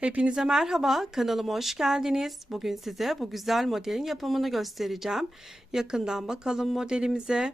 Hepinize merhaba, kanalıma hoş geldiniz. Bugün size bu güzel modelin yapımını göstereceğim. Yakından bakalım modelimize.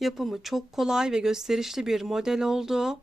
Yapımı çok kolay ve gösterişli bir model oldu.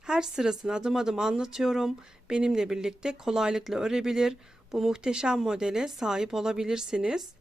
Her sırasını adım adım anlatıyorum. Benimle birlikte kolaylıkla örebilir, bu muhteşem modele sahip olabilirsiniz.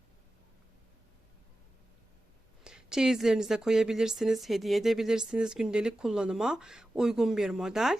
Çeyizlerinize koyabilirsiniz, hediye edebilirsiniz. Gündelik kullanıma uygun bir model.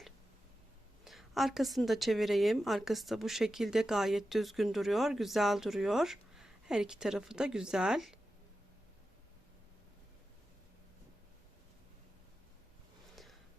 Arkasını da çevireyim. Arkası da bu şekilde gayet düzgün duruyor, güzel duruyor. Her iki tarafı da güzel.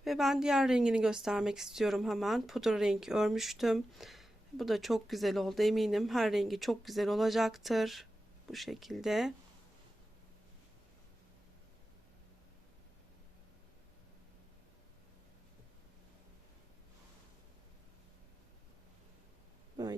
Ve ben diğer rengini göstermek istiyorum hemen. Pudra renk örmüştüm. Bu da çok güzel oldu eminim. Her rengi çok güzel olacaktır. Bu şekilde.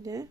Böyle.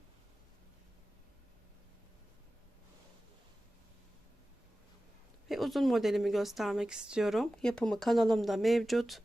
Ve uzun modelimi göstermek istiyorum. Yapımı kanalımda mevcut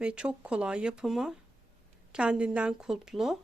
ve çok kolay yapımı kendinden kulplu.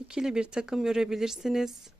İkili bir takım görebilirsiniz.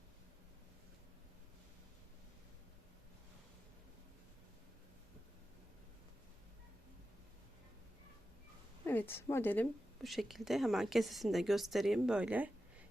Evet modelim bu şekilde hemen kesesini de göstereyim böyle.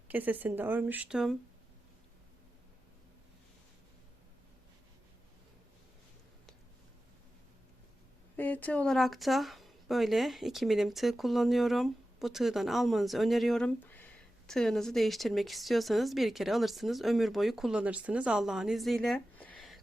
Kesesini de örmüştüm. Ve tığ olarak da böyle 2 milim tığ kullanıyorum. Bu tığdan almanızı öneriyorum. Tığınızı değiştirmek istiyorsanız bir kere alırsınız ömür boyu kullanırsınız Allah'ın izniyle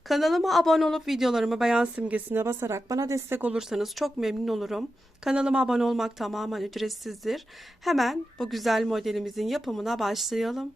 Kanalıma abone olup videolarımı beğen simgesine basarak bana destek olursanız çok memnun olurum. Kanalıma abone olmak tamamen ücretsizdir. Hemen bu güzel modelimizin yapımına başlayalım.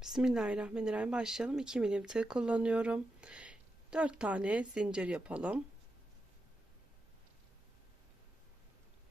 Bismillahirrahmanirrahim başlayalım. 2 milim tığ kullanıyorum. 4 tane zincir yapalım.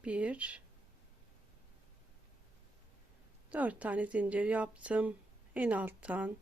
1 4 tane zincir yaptım. En alttan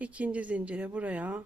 ikinci zincire buraya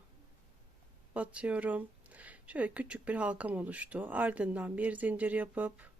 batıyorum. Şöyle küçük bir halkam oluştu. Ardından bir zincir yapıp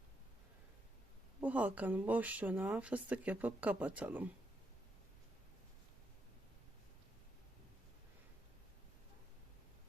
bu halkanın boşluğuna fıstık yapıp kapatalım.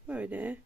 Böyle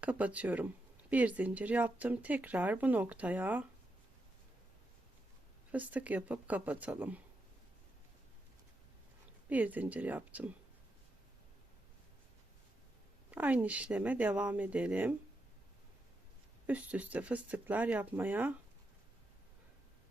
kapatıyorum. Bir zincir yaptım. Tekrar bu noktaya fıstık yapıp kapatalım bir zincir yaptım. Aynı işleme devam edelim. Üst üste fıstıklar yapmaya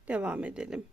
devam edelim.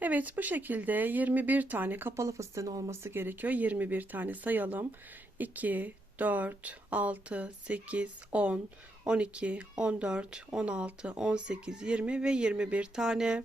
Evet bu şekilde 21 tane kapalı fıstığın olması gerekiyor. 21 tane sayalım. 2 4 6 8 10 12 14 16 18 20 ve 21 tane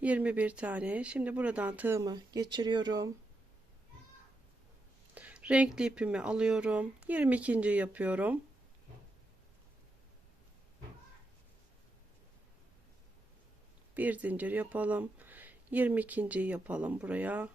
21 tane. Şimdi buradan tığımı geçiriyorum. Renkli ipimi alıyorum. 22. yapıyorum. Bir zincir yapalım. 22. yapalım buraya.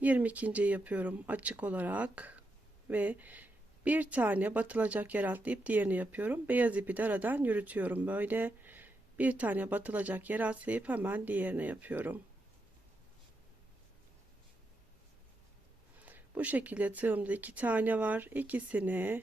Yirmi ikinci yapıyorum açık olarak ve bir tane batılacak yer atlayıp diğerini yapıyorum. Beyaz ipi de aradan yürütüyorum böyle. Bir tane batılacak yer atlayıp hemen diğerine yapıyorum. Bu şekilde tığımda iki tane var. İkisini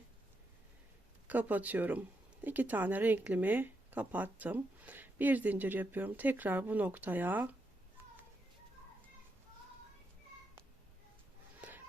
kapatıyorum. İki tane renklimi kapattım. Bir zincir yapıyorum. Tekrar bu noktaya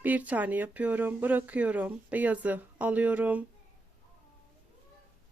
bir tane yapıyorum bırakıyorum beyazı alıyorum.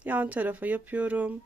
Yan tarafa yapıyorum.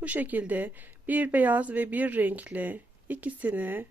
Bu şekilde bir beyaz ve bir renkli ikisini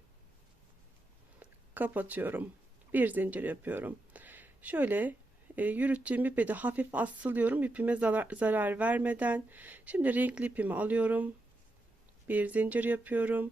kapatıyorum. Bir zincir yapıyorum. Şöyle e, yürüttüğüm ipi de hafif asılıyorum ipime zarar, zarar vermeden. Şimdi renkli ipimi alıyorum. Bir zincir yapıyorum.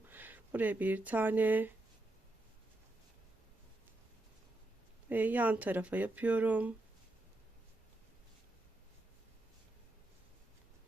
Buraya bir tane ve yan tarafa yapıyorum.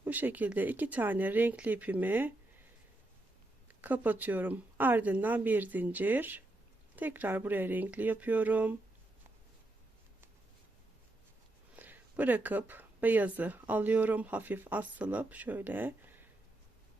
Bu şekilde iki tane renkli ipimi kapatıyorum. Ardından bir zincir. Tekrar buraya renkli yapıyorum. Bırakıp beyazı alıyorum. Hafif asılıp şöyle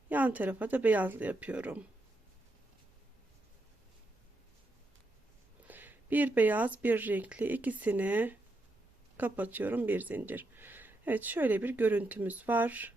yan tarafa da beyazlı yapıyorum bir beyaz bir renkli ikisini kapatıyorum bir zincir. Evet şöyle bir görüntümüz var.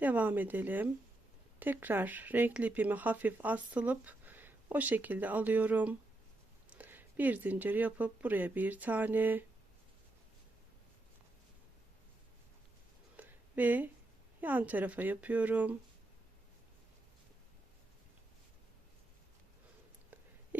Devam edelim. Tekrar renkli ipimi hafif asılıp o şekilde alıyorum. Bir zincir yapıp buraya bir tane ve yan tarafa yapıyorum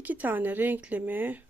iki tane renklimi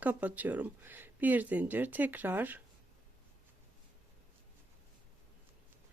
kapatıyorum. Bir zincir tekrar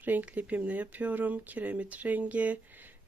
renkli ipimle yapıyorum. Kiremit rengi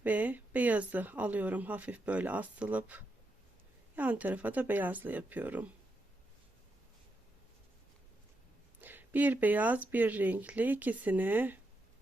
ve beyazı alıyorum. Hafif böyle asılıp yan tarafa da beyazla yapıyorum. Bir beyaz bir renkli ikisini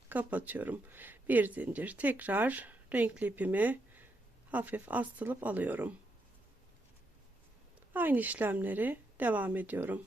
kapatıyorum. Bir zincir tekrar renkli ipimi hafif asılıp alıyorum aynı işlemleri devam ediyorum.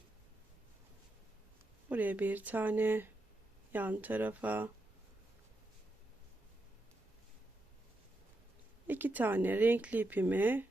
Buraya bir tane yan tarafa iki tane renkli ipimi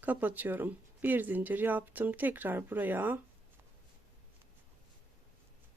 kapatıyorum. Bir zincir yaptım. Tekrar buraya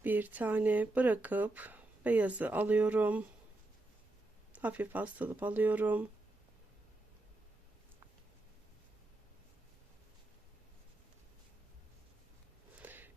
bir tane bırakıp beyazı alıyorum. Hafif asılıp alıyorum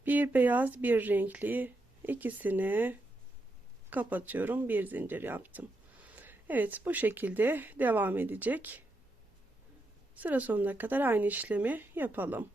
bir beyaz bir renkli ikisini kapatıyorum. Bir zincir yaptım. Evet bu şekilde devam edecek. Sıra sonuna kadar aynı işlemi yapalım.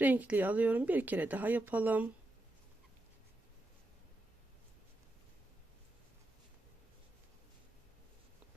Renkli alıyorum. Bir kere daha yapalım.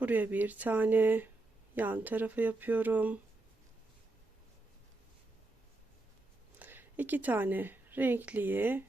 Buraya bir tane yan tarafa yapıyorum. İki tane renkliyi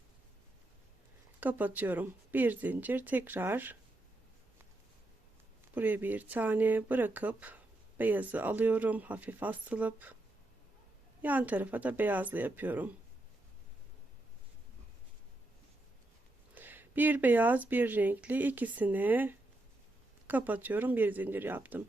kapatıyorum. Bir zincir tekrar buraya bir tane bırakıp beyazı alıyorum. Hafif asılıp yan tarafa da beyazla yapıyorum. Bir beyaz bir renkli ikisini kapatıyorum. Bir zincir yaptım.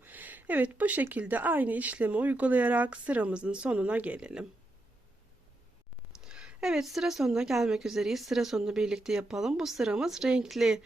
Evet bu şekilde aynı işlemi uygulayarak sıramızın sonuna gelelim Evet sıra sonuna gelmek üzereyiz. Sıra sonunu birlikte yapalım. Bu sıramız renkli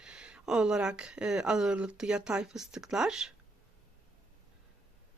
olarak e, ağırlıklı yatay fıstıklar.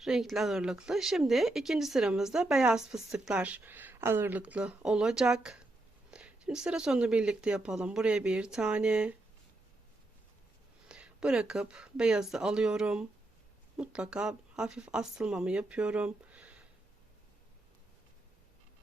Renkli ağırlıklı. Şimdi ikinci sıramızda beyaz fıstıklar ağırlıklı olacak. Şimdi sıra sonunu birlikte yapalım. Buraya bir tane bırakıp beyazı alıyorum. Mutlaka hafif asılmamı yapıyorum.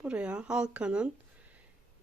Buraya halkanın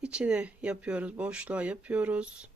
içine yapıyoruz boşluğa yapıyoruz.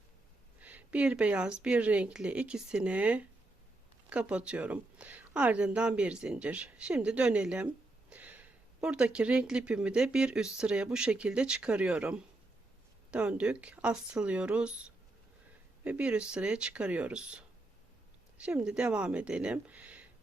Bir beyaz bir renkli ikisini kapatıyorum. Ardından bir zincir. Şimdi dönelim. Buradaki renkli ipimi de bir üst sıraya bu şekilde çıkarıyorum. Döndük asılıyoruz ve bir üst sıraya çıkarıyoruz. Şimdi devam edelim.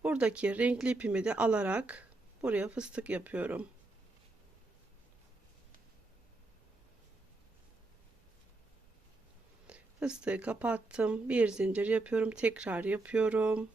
Buradaki renkli ipimi de alarak buraya fıstık yapıyorum. Fıstığı kapattım. Bir zincir yapıyorum. Tekrar yapıyorum.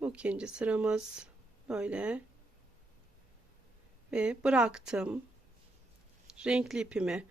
Bu ikinci sıramız böyle. Ve bıraktım. Renkli ipimi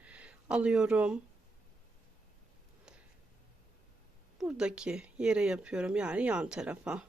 alıyorum. buradaki yere yapıyorum yani yan tarafa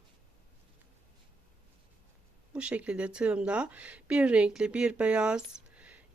bu şekilde tığımda bir renkli bir beyaz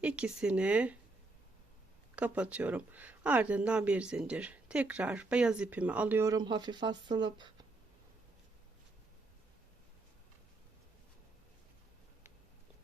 ikisini kapatıyorum. Ardından bir zincir. Tekrar beyaz ipimi alıyorum hafif asılıp.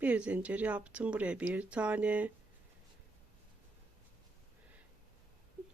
Bir zincir yaptım buraya bir tane.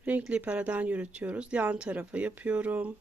Renkli ip aradan yürütüyoruz. Yan tarafa yapıyorum.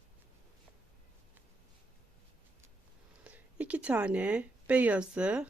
İki tane beyazı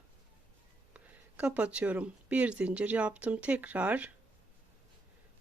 kapatıyorum. Bir zincir yaptım tekrar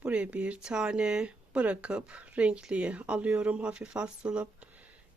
buraya bir tane bırakıp renkliyi alıyorum hafif asılıp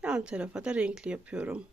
Yan tarafa da renkli yapıyorum.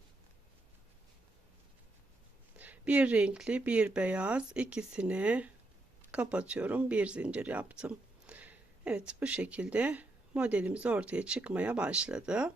Bir renkli, bir beyaz, ikisini kapatıyorum. Bir zincir yaptım. Evet, bu şekilde modelimiz ortaya çıkmaya başladı.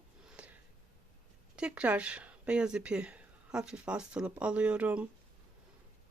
Tekrar beyaz ipi hafif astılıp alıyorum.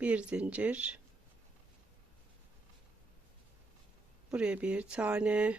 Bir zincir. Buraya bir tane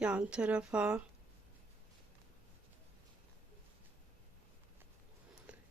yan tarafa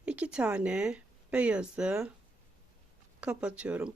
iki tane beyazı kapatıyorum.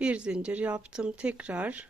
Bir zincir yaptım. Tekrar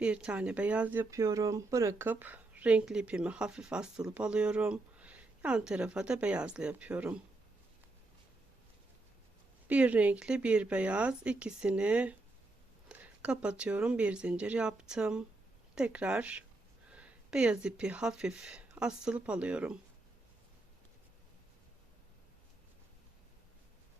bir tane beyaz yapıyorum. Bırakıp renkli ipimi hafif asılıp alıyorum. Yan tarafa da beyazla yapıyorum. Bir renkli bir beyaz ikisini kapatıyorum. Bir zincir yaptım. Tekrar beyaz ipi hafif asılıp alıyorum.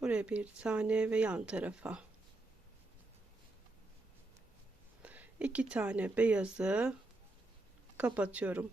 Buraya bir tane ve yan tarafa. iki tane beyazı kapatıyorum.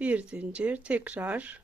Bir zincir tekrar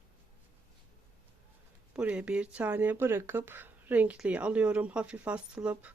buraya bir tane bırakıp renkliyi alıyorum. Hafif asılıp.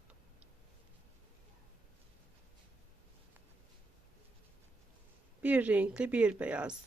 Bir renkli bir beyaz.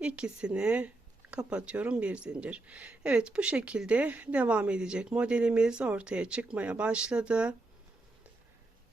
İkisini kapatıyorum bir zincir. Evet bu şekilde devam edecek modelimiz. Ortaya çıkmaya başladı.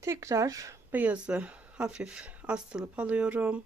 Tekrar beyazı hafif astılıp alıyorum.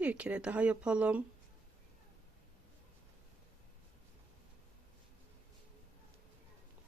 Bir kere daha yapalım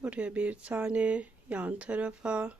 buraya bir tane yan tarafa.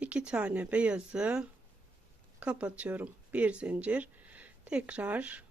İki tane beyazı kapatıyorum. Bir zincir. Tekrar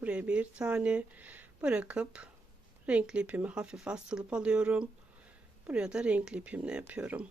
buraya bir tane bırakıp renkli ipimi hafif asılıp alıyorum. Buraya da renkli ipimle yapıyorum.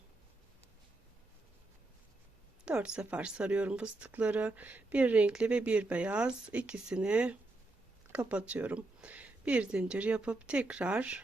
4 sefer sarıyorum fıstıkları. Bir renkli ve bir beyaz. İkisini kapatıyorum bir zincir yapıp tekrar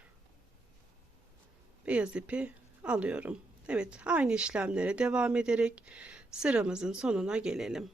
beyaz ipi alıyorum Evet aynı işlemlere devam ederek sıramızın sonuna gelelim.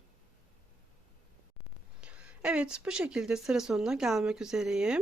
Evet bu şekilde sıra sonuna gelmek üzereyim.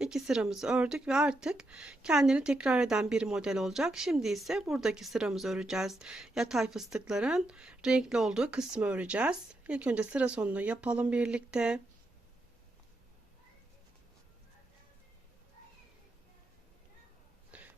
İki sıramızı ördük ve artık kendini tekrar eden bir model olacak. Şimdi ise buradaki sıramızı öreceğiz. Yatay fıstıkların renkli olduğu kısmı öreceğiz. İlk önce sıra sonunu yapalım birlikte.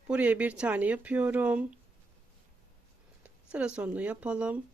Buraya bir tane yapıyorum. Sıra sonunu yapalım.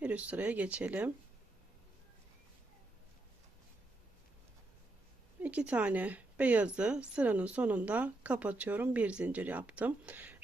Bir üst sıraya geçelim. İki tane beyazı sıranın sonunda kapatıyorum. Bir zincir yaptım.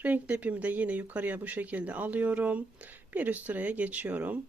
Renkli ipimi de yine yukarıya bu şekilde alıyorum. Bir üst sıraya geçiyorum.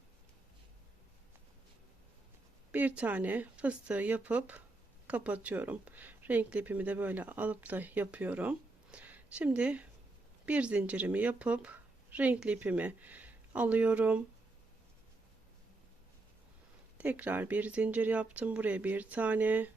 Bir tane fıstığı yapıp kapatıyorum. Renkli ipimi de böyle alıp da yapıyorum. Şimdi bir zincirimi yapıp renkli ipimi alıyorum. Tekrar bir zincir yaptım. Buraya bir tane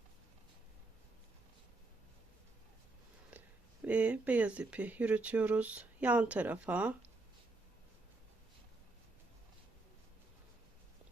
ve beyaz ipi yürütüyoruz yan tarafa.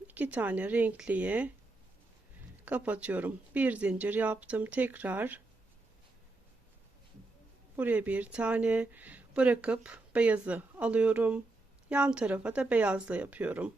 iki tane renkliye kapatıyorum. Bir zincir yaptım. Tekrar buraya bir tane bırakıp beyazı alıyorum. Yan tarafa da beyazla yapıyorum.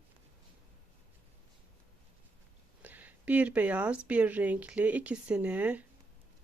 Bir beyaz, bir renkli ikisini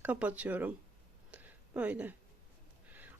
kapatıyorum. Böyle.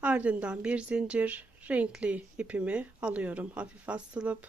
Ardından bir zincir renkli ipimi alıyorum. Hafif asılıp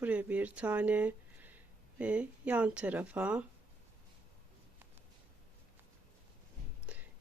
buraya bir tane ve yan tarafa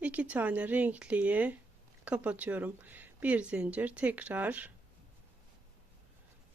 iki tane renkliyi kapatıyorum. Bir zincir tekrar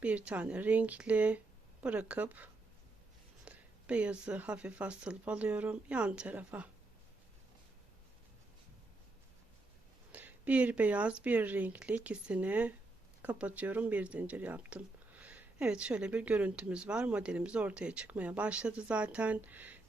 bir tane renkli bırakıp beyazı hafif asılıp alıyorum yan tarafa. Bir beyaz bir renkli ikisini kapatıyorum. Bir zincir yaptım. Evet şöyle bir görüntümüz var. Modelimiz ortaya çıkmaya başladı zaten.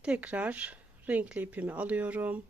Tekrar renkli ipimi alıyorum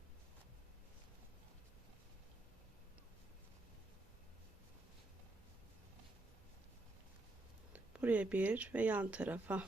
Buraya bir ve yan tarafa.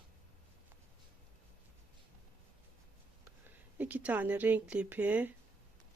iki tane renkli ipi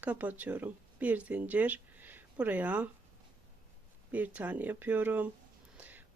kapatıyorum. Bir zincir buraya bir tane yapıyorum.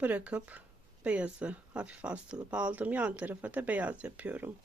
Bırakıp beyazı hafif astılıp aldım. Yan tarafa da beyaz yapıyorum.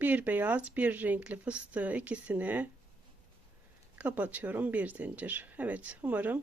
Bir beyaz, bir renkli fıstığı ikisini kapatıyorum. Bir zincir. Evet, umarım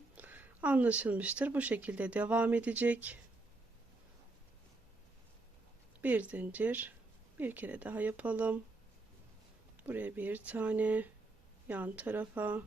anlaşılmıştır. Bu şekilde devam edecek. Bir zincir. Bir kere daha yapalım. Buraya bir tane yan tarafa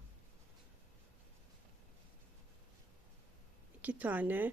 iki tane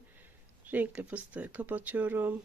renkli fıstığı kapatıyorum.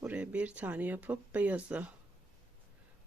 Buraya bir tane yapıp beyazı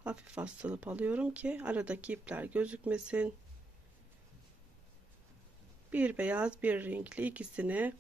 hafif astılıp alıyorum ki aradaki ipler gözükmesin. Bir beyaz bir renkli ikisini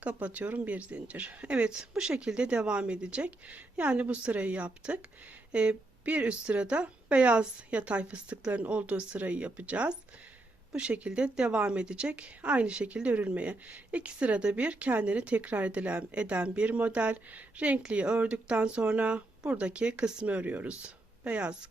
kapatıyorum bir zincir. Evet bu şekilde devam edecek. Yani bu sırayı yaptık. Ee, bir üst sırada beyaz yatay fıstıkların olduğu sırayı yapacağız. Bu şekilde devam edecek. Aynı şekilde örülmeye. İki sırada bir kendini tekrar edilen, eden bir model. Renkliyi ördükten sonra buradaki kısmı örüyoruz. Beyaz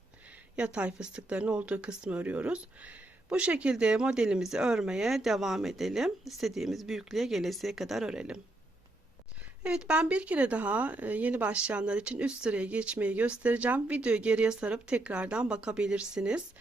yatay fıstıkların olduğu kısmı örüyoruz. Bu şekilde modelimizi örmeye devam edelim. İstediğimiz büyüklüğe gelesiye kadar örelim. Evet ben bir kere daha e, yeni başlayanlar için üst sıraya geçmeyi göstereceğim. Videoyu geriye sarıp tekrardan bakabilirsiniz.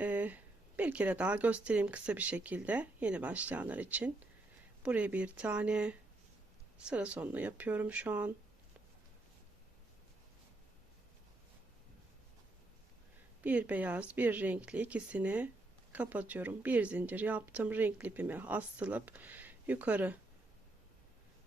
E, bir kere daha göstereyim kısa bir şekilde yeni başlayanlar için. Buraya bir tane sıra sonunu yapıyorum şu an. Bir beyaz bir renkli ikisini kapatıyorum. Bir zincir yaptım. Renkli ipimi astılıp yukarı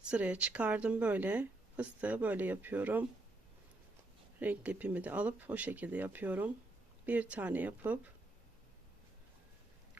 sıraya çıkardım. Böyle fıstığı böyle yapıyorum. Renkli ipimi de alıp o şekilde yapıyorum. Bir tane yapıp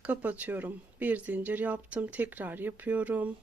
kapatıyorum. Bir zincir yaptım. Tekrar yapıyorum.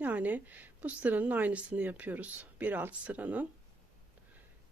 Yani bu sıranın aynısını yapıyoruz. Bir alt sıranın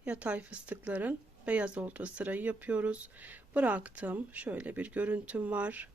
yatay fıstıkların beyaz olduğu sırayı yapıyoruz. Bıraktım. Şöyle bir görüntüm var.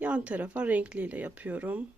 Yan tarafa renkliyle yapıyorum.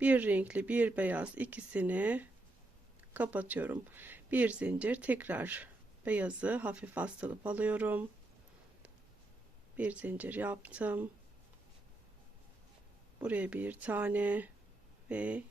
Bir renkli bir beyaz ikisini kapatıyorum. Bir zincir tekrar beyazı hafif astılıp alıyorum. Bir zincir yaptım. Buraya bir tane ve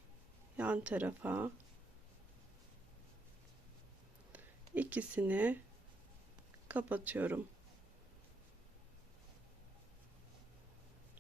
yan tarafa ikisini kapatıyorum.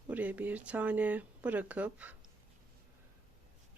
Buraya bir tane bırakıp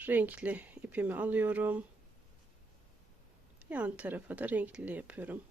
renkli ipimi alıyorum. Yan tarafa da renkli yapıyorum.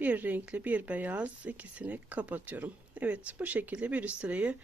Bir renkli bir beyaz ikisini kapatıyorum. Evet bu şekilde bir sırayı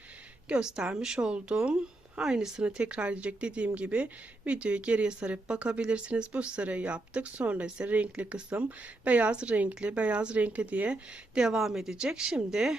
göstermiş oldum. Aynısını tekrarlayacak dediğim gibi videoyu geriye sarıp bakabilirsiniz. Bu sırayı yaptık. Sonra ise renkli kısım beyaz renkli beyaz renkli diye devam edecek. Şimdi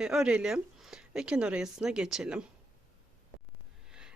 e, örelim ve kenar oyasına geçelim.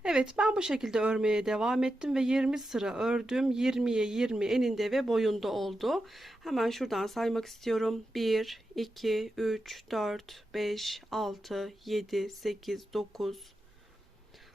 Evet ben bu şekilde örmeye devam ettim ve 20 sıra ördüm. 20'ye 20 eninde ve boyunda oldu. Hemen şuradan saymak istiyorum. 1, 2, 3, 4, 5, 6, 7, 8, 9,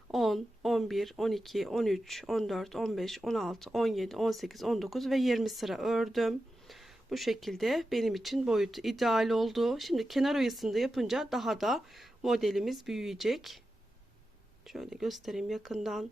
10, 11, 12, 13, 14, 15, 16, 17, 18, 19 ve 20 sıra ördüm. Bu şekilde benim için boyutu ideal oldu. Şimdi kenar oyasında yapınca daha da modelimiz büyüyecek. Şöyle göstereyim yakından.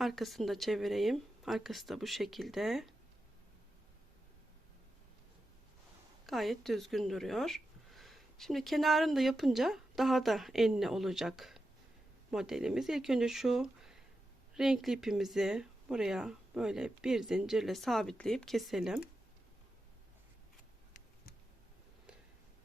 Arkasını da çevireyim. Arkası da bu şekilde. Gayet düzgün duruyor. Şimdi kenarını da yapınca daha da enli olacak modelimiz. İlk önce şu renkli ipimizi buraya böyle bir zincirle sabitleyip keselim.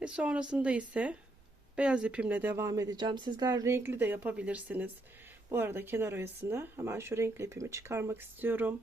Ve sonrasında ise beyaz ipimle devam edeceğim. Sizler renkli de yapabilirsiniz. Bu arada kenar oyasını hemen şu renkli ipimi çıkarmak istiyorum.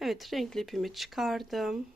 Evet renkli ipimi çıkardım.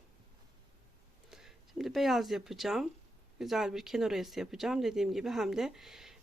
Şimdi beyaz yapacağım. Güzel bir kenar oyası yapacağım. Dediğim gibi hem de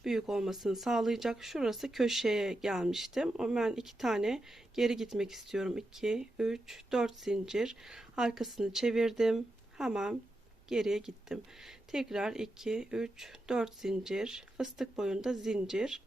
büyük olmasını sağlayacak. Şurası köşeye gelmiştim. Ben iki tane geri gitmek istiyorum. 2, 3, 4 zincir. Arkasını çevirdim. Hemen geriye gittim. Tekrar 2, 3, 4 zincir. Fıstık boyunda zincir.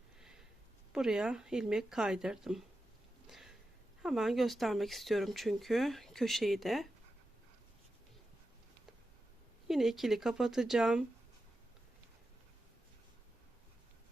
Buraya ilmek kaydırdım. Hemen göstermek istiyorum çünkü köşeyi de. Yine ikili kapatacağım.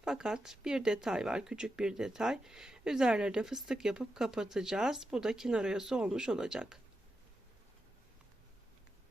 Fakat bir detay var. Küçük bir detay. Üzerlerine fıstık yapıp kapatacağız. Bu da kenar oyası olmuş olacak.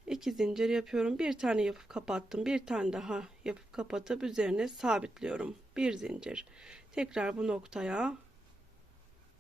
İki zincir yapıyorum. Bir tane yapıp kapattım. Bir tane daha yapıp kapatıp üzerine sabitliyorum. Bir zincir. Tekrar bu noktaya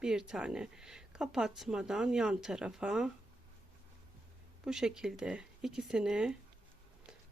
bir tane kapatmadan yan tarafa bu şekilde ikisini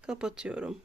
kapatıyorum.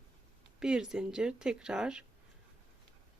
Bir zincir tekrar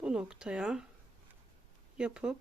bu noktaya yapıp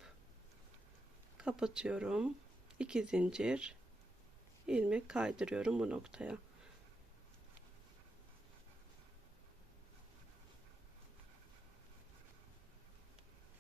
kapatıyorum. 2 zincir ilmek kaydırıyorum bu noktaya.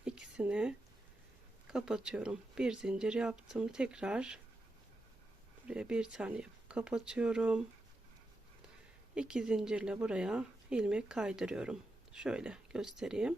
ikisini kapatıyorum. Bir zincir yaptım. Tekrar buraya bir tane yapıp kapatıyorum. İki zincirle buraya ilmek kaydırıyorum. Şöyle göstereyim.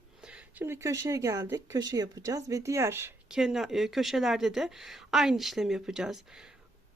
Şimdi köşeye geldik. Köşe yapacağız ve diğer kenar e, köşelerde de aynı işlemi yapacağız.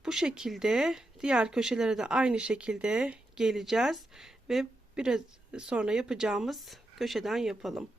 Bu şekilde diğer köşelere de aynı şekilde geleceğiz ve biraz sonra yapacağımız köşeden yapalım.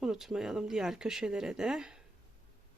Unutmayalım diğer köşelere de.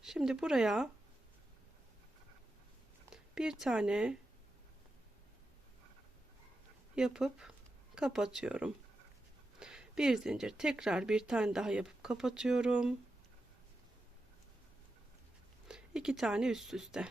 Şimdi buraya bir tane yapıp kapatıyorum. Bir zincir tekrar bir tane daha yapıp kapatıyorum. İki tane üst üste.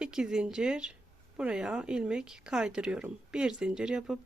İki zincir buraya ilmek kaydırıyorum. Bir zincir yapıp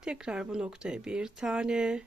tekrar bu noktaya bir tane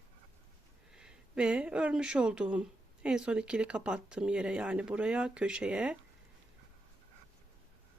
ve örmüş olduğum en son ikili kapattığım yere yani buraya köşeye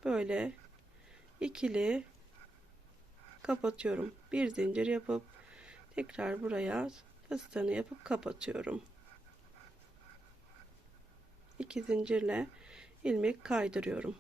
böyle ikili kapatıyorum. Bir zincir yapıp tekrar buraya fıstığını yapıp kapatıyorum. İki zincirle ilmek kaydırıyorum.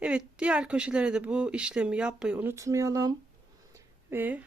Evet diğer köşelere de bu işlemi yapmayı unutmayalım. Ve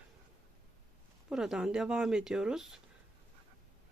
buradan devam ediyoruz.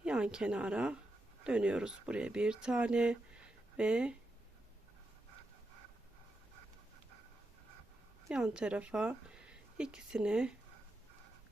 Yan kenara dönüyoruz. Buraya bir tane ve yan tarafa ikisini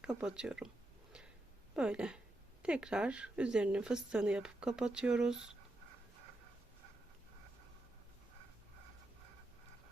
kapatıyorum. Böyle tekrar üzerine fıstığını yapıp kapatıyoruz.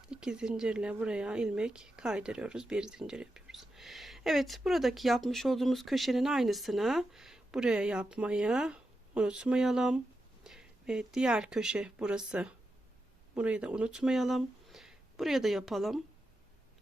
İki zincirle buraya ilmek kaydırıyoruz. Bir zincir yapıyoruz. Evet buradaki yapmış olduğumuz köşenin aynısını buraya yapmayı unutmayalım. Ve diğer köşe burası. Burayı da unutmayalım. Buraya da yapalım.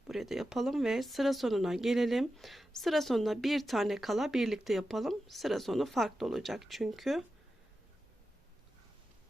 Buraya da yapalım ve sıra sonuna gelelim. Sıra sonuna bir tane kala birlikte yapalım. Sıra sonu farklı olacak çünkü.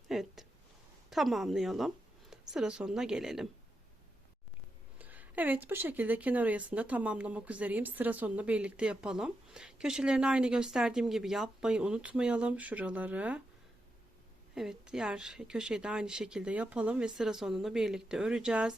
Evet. Tamamlayalım. Sıra sonuna gelelim. Evet bu şekilde kenar oyasını tamamlamak üzereyim. Sıra sonunu birlikte yapalım. Köşelerini aynı gösterdiğim gibi yapmayı unutmayalım. Şuraları. Evet diğer köşeyi de aynı şekilde yapalım ve sıra sonunu birlikte öreceğiz.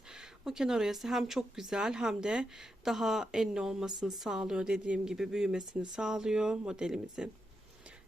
Bu kenar oyası hem çok güzel hem de daha enli olmasını sağlıyor. Dediğim gibi büyümesini sağlıyor modelimizin.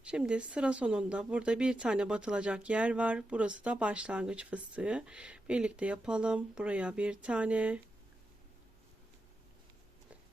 Şimdi sıra sonunda burada bir tane batılacak yer var. Burası da başlangıç fıstığı. Birlikte yapalım. Buraya bir tane.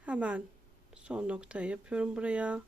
Hemen son noktayı yapıyorum buraya.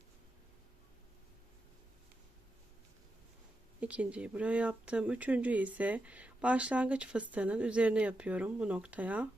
İkinciyi buraya yaptım. Üçüncüyü ise başlangıç fıstığının üzerine yapıyorum bu noktaya.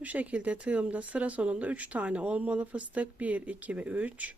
Bu şekilde tığımda sıra sonunda 3 tane olmalı fıstık. 1, 2 ve 3.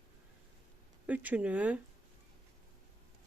Üçünü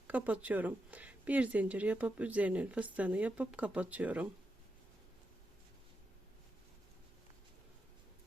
kapatıyorum. Bir zincir yapıp üzerinin fıstığını yapıp kapatıyorum.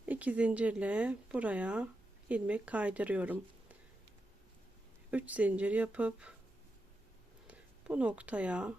2 zincirle buraya ilmek kaydırıyorum. 3 zincir yapıp bu noktaya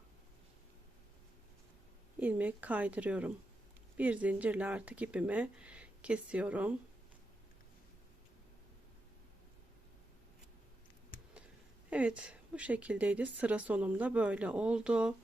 ilmek kaydırıyorum. Bir zincirle artık ipimi kesiyorum. Evet bu şekildeydi. Sıra sonumda böyle oldu.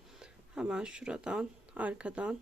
Hemen şuradan arkadan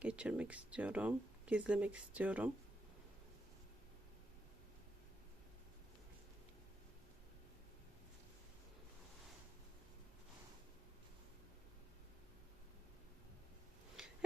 geçirmek istiyorum gizlemek istiyorum.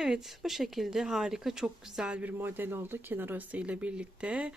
Evet bu şekilde harika çok güzel bir model oldu. Kenar ile birlikte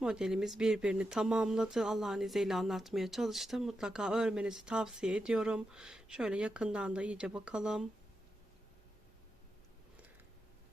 modelimiz birbirini tamamladı. Allah'ın izniyle anlatmaya çalıştım. Mutlaka örmenizi tavsiye ediyorum. Şöyle yakından da iyice bakalım.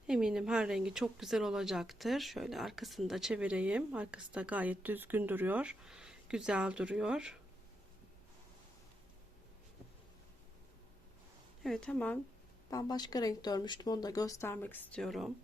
Eminim her rengi çok güzel olacaktır. Şöyle arkasını da çevireyim. Arkası da gayet düzgün duruyor. Güzel duruyor. Evet hemen ben başka renk örmüştüm. Onu da göstermek istiyorum.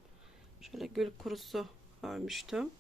Şöyle gül kurusu örmüştüm.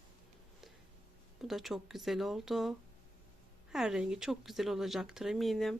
Bu da çok güzel oldu. Her rengi çok güzel olacaktır eminim.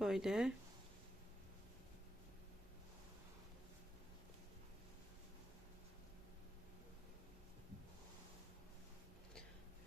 Böyle.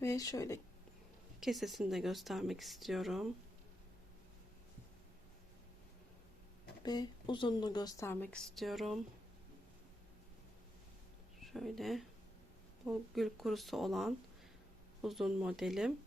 Ve şöyle kesesini de göstermek istiyorum. Ve uzunluğunu göstermek istiyorum. Şöyle bu gül kurusu olan uzun modelim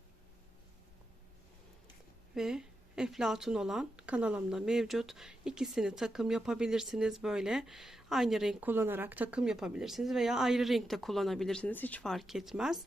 ve eflatun olan kanalımda mevcut. İkisini takım yapabilirsiniz böyle. Aynı renk kullanarak takım yapabilirsiniz veya ayrı renkte kullanabilirsiniz. Hiç fark etmez.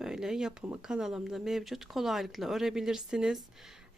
Böyle yapımı kanalımda mevcut. Kolaylıkla örebilirsiniz.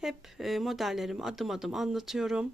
Hep e, modellerimi adım adım anlatıyorum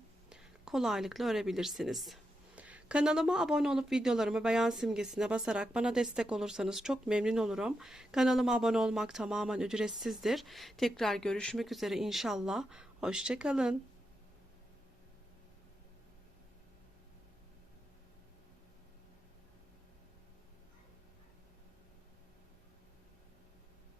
kolaylıkla örebilirsiniz. Kanalıma abone olup videolarımı beğen simgesine basarak bana destek olursanız çok memnun olurum. Kanalıma abone olmak tamamen ücretsizdir. Tekrar görüşmek üzere inşallah. Hoşçakalın.